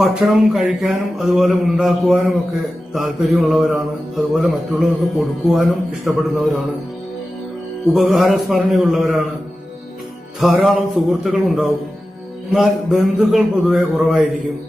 ഭക്ഷണം കഴിക്കാനും അതുപോലെ ഉണ്ടാക്കുവാനും ഒക്കെ താല്പര്യമുള്ളവരാണ്. അതുപോലെ മറ്റുള്ളവർക്ക് കൊടുക്കുവാനും ഇഷ്ടപ്പെടുന്നവരാണ്. ഉപകാരസ്മരണയുള്ളവരാണ് ധാരാളം സുഹൃത്തുക്കൾ ഉണ്ടാവും. എന്നാൽ ബന്ധുക്കൾ പൊതുവെ കുറവായിരിക്കും.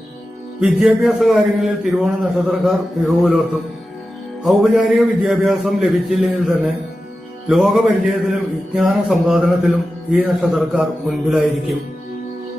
വിദ്യാഭ്യാസ കാര്യങ്ങളിൽ തിരുവോണ നക്ഷത്രക്കാർ മികവ് പുലർത്തും. ഔപചാരിക വിദ്യാഭ്യാസം ലഭിച്ചില്ലെങ്കിൽ തന്നെ ലോകപരിചയത്തിലും വിജ്ഞാന സമ്പാദനത്തിലും ഈ നക്ഷത്രക്കാർ മുൻപിലായിരിക്കും.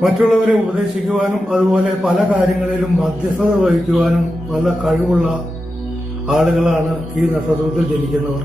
മറ്റുള്ളവരെ ഉപദേശിക്കുവാനും അതുപോലെ പല കാര്യങ്ങളിലും മധ്യസ്ഥത വഹിക്കുവാനും നല്ല കഴിവുള്ള ആളുകളാണ് ഈ നക്ഷത്രത്തിൽ ജനിക്കുന്നവർ.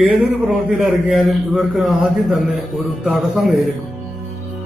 ഏതൊരു പ്രവൃത്തിയിൽ ഇറങ്ങിയാലും ഇവർക്ക് ആദ്യം തന്നെ ഒരു തടസ്സം നേരിടും.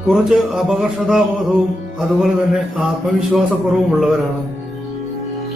കുറച്ച് അപകർഷതാബോധവും അതുപോലെ തന്നെ ആത്മവിശ്വാസക്കുറവും ഉള്ളവരാണ്.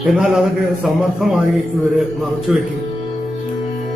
എന്നാൽ അതൊക്കെ സമർത്ഥമായി ഇവർ മറച്ചുവെക്കും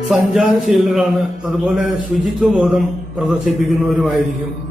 സഞ്ചാരശീലരാണ് അതുപോലെ ശുചിത്വബോധം പ്രദർശിപ്പിക്കുന്നവരുമായിരിക്കും.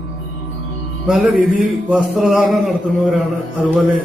നല്ല രീതിയിൽ വസ്ത്രധാരണം നടത്തുന്നവരാണ് അതുപോലെ